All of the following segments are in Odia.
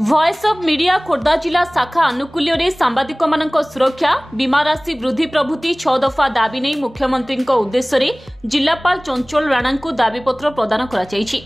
ଭଏସ୍ ଅଫ୍ ମିଡିଆ ଖୋର୍ଦ୍ଧା ଜିଲ୍ଲା ଶାଖା ଆନୁକୂଲ୍ୟରେ ସାମ୍ବାଦିକମାନଙ୍କ ସୁରକ୍ଷା ବୀମା ରାଶି ବୃଦ୍ଧି ପ୍ରଭୃତି ଛଅ ଦଫା ଦାବି ନେଇ ମୁଖ୍ୟମନ୍ତ୍ରୀଙ୍କ ଉଦ୍ଦେଶ୍ୟରେ ଜିଲ୍ଲାପାଳ ଚଞ୍ଚଳ ରାଣାଙ୍କୁ ଦାବିପତ୍ର ପ୍ରଦାନ କରାଯାଇଛି।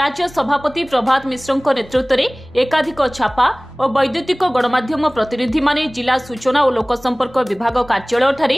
ରାଜ୍ୟ ସଭାପତି ପ୍ରଭାତ ମିଶ୍ରଙ୍କ ନେତୃତ୍ୱରେ ଏକାଧିକ ଛାପା ଓ ବୈଦ୍ୟୁତିକ ଗଣମାଧ୍ୟମ ପ୍ରତିନିଧିମାନେ ଜିଲ୍ଲା ସୂଚନା ଓ ଲୋକସମ୍ପର୍କ ବିଭାଗ କାର୍ଯ୍ୟାଳୟଠାରେ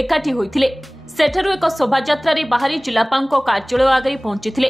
ଏକାଠି ହୋଇଥିଲେ। ସେଠାରୁ ଏକ ଶୋଭାଯାତ୍ରାରେ ବାହାରି ଜିଲ୍ଲାପାଳଙ୍କ କାର୍ଯ୍ୟାଳୟ ଆଗରେ ପହଞ୍ଚିଥିଲେ।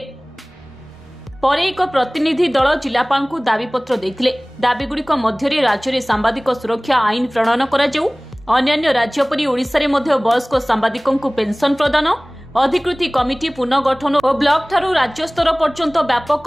ପରେ ଏକ ପ୍ରତିନିଧି ଦଳ ଜିଲ୍ଲାପାଳଙ୍କୁ ଦାବିପତ୍ର ଦେଇଥିଲେ। ଦାବିଗୁଡ଼ିକ ମଧ୍ୟରେ ରାଜ୍ୟରେ ସାମ୍ବାଦିକ ସୁରକ୍ଷା ଆଇନ ପ୍ରଣୟନ କରାଯାଉ। ଅନ୍ୟାନ୍ୟ ରାଜ୍ୟ ପରି ଓଡ଼ିଶାରେ ମଧ୍ୟ ବୟସ୍କ ସାମ୍ବାଦିକଙ୍କୁ ପେନ୍ସନ୍ ପ୍ରଦାନ। ଅଧିକୃତି କମିଟି ପୁନଃଗଠନ ଓ ବ୍ଲକଠାରୁ ରାଜ୍ୟସ୍ତର ପର୍ଯ୍ୟନ୍ତ ବ୍ୟାପକ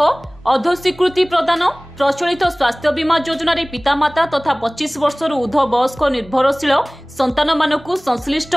ଅଧସ୍ୱୀକୃତି ପ୍ରଦାନ। ପ୍ରଚଳିତ ସ୍ୱାସ୍ଥ୍ୟ ବୀମା ଯୋଜନାରେ ପିତାମାତା ତଥା ପଚିଶ ବର୍ଷରୁ ଉର୍ଦ୍ଧ୍ୱ ବୟସ୍କ ନିର୍ଭରଶୀଳ ସନ୍ତାନମାନଙ୍କୁ ସଂଶ୍ଳିଷ୍ଟ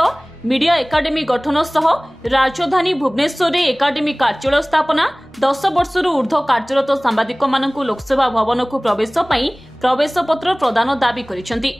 ମିଡିଆ ଏକାଡେମୀ ଗଠନ ସହ ରାଜଧାନୀ ଭୁବନେଶ୍ୱରରେ ଏକାଡେମୀ କାର୍ଯ୍ୟାଳୟ ସ୍ଥାପନା ଦଶ ବର୍ଷରୁ ଉର୍ଦ୍ଧ୍ୱ କାର୍ଯ୍ୟରତ ସାମ୍ବାଦିକମାନଙ୍କୁ ଲୋକସେବା ଭବନକୁ ପ୍ରବେଶ ପାଇଁ ପ୍ରବେଶପତ୍ର ପ୍ରଦାନ ଦାବି କରିଛନ୍ତି।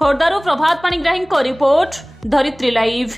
ଖୋର୍ଦ୍ଧାରୁ ପ୍ରଭାତ ପାଣିଗ୍ରାହୀଙ୍କ ରିପୋର୍ଟ ଧରିତ୍ରୀ ଲାଇଭ୍।